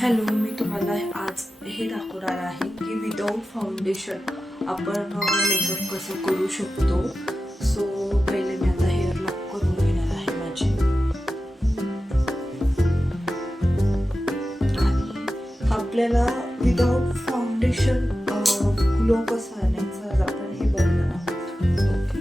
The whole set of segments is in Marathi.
हॅलो मी तुम्हाला आज हे दाखवणार आहे की विदाऊट फाउंडेशन आपण मेकअप कसं करू शकतो. सो पहिले मी आता हेअर लॉक करून घेणार आहे माझी. आपल्याला विदाऊट फाउंडेशन ग्लो कसा आणायचा आज आपण हे बघणार आहोत. ओके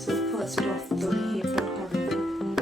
सो फर्स्ट ऑफ तर हे पण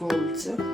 गोल्डचं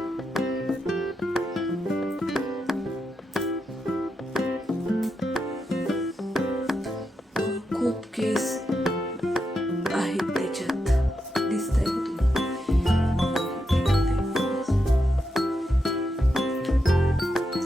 खूप केस आहेत त्याच्यात. दिसत आहे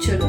चलो.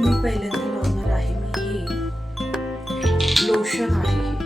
मी पहिल्यांदा लावणार आहे मी हे लोशन आहे.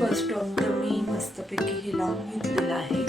फर्स्ट ऑफ द मी मस्तपैकी हे लावून घेतलेलं आहे.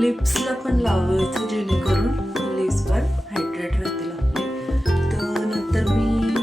लिप्सला पण लावायचं जेणेकरून लिप्स पण हायड्रेट राहतील आपले. तर नंतर मी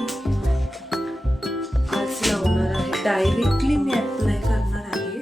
आज लावणार आहे. डायरेक्टली मी अप्लाय करणार आहे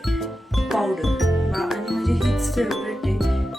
पावडर आणि माझी हीच फेवरेट आहे.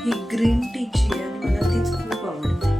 ही ग्रीन टीची आहे आणि मला तीच खूप आवडते.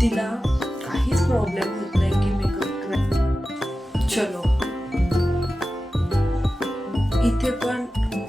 तिला काहीच प्रॉब्लेम होत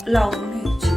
लावून घ्यायची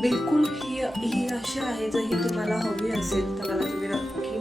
बिलकुल ही ही अशी आहे जर ही तुम्हाला हवी असेल तर मला तुम्ही नक्की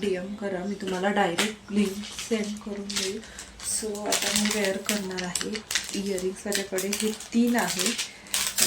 डी एम करा. मी तुम्हाला डायरेक्ट लिंक सेंड करून देईल. सो आता मी वेअर करणार आहे. इयरिंग्स माझ्याकडे हे तीन आहे.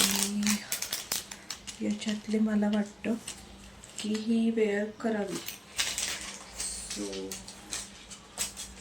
आणि याच्यातले मला वाटतं की ही वेळ करावी. सो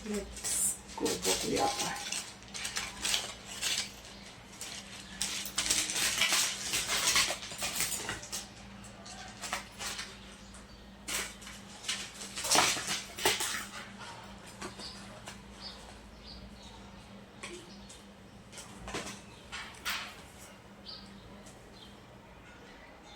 लेट्स गो बघूया आपण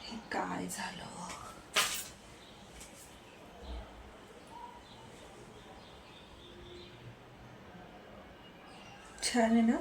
हे काय झालं छान आहे ना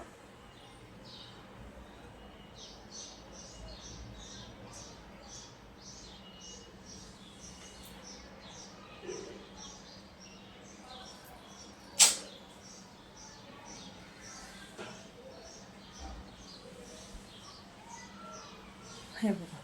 हे बघा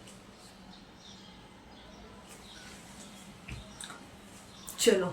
चलो.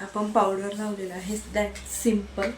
आपण पावडर लावलेला आहे. दॅट सिंपल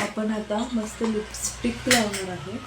आपण आता मस्त लिपस्टिक लावणार आहे.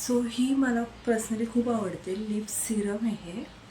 सो ही मला पर्सनली खूप आवडते. लिप सिरम आहे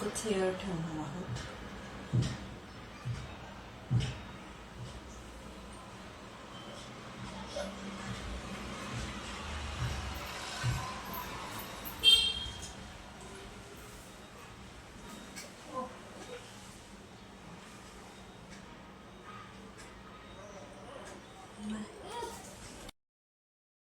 क्लिअर ठेवणार आहोत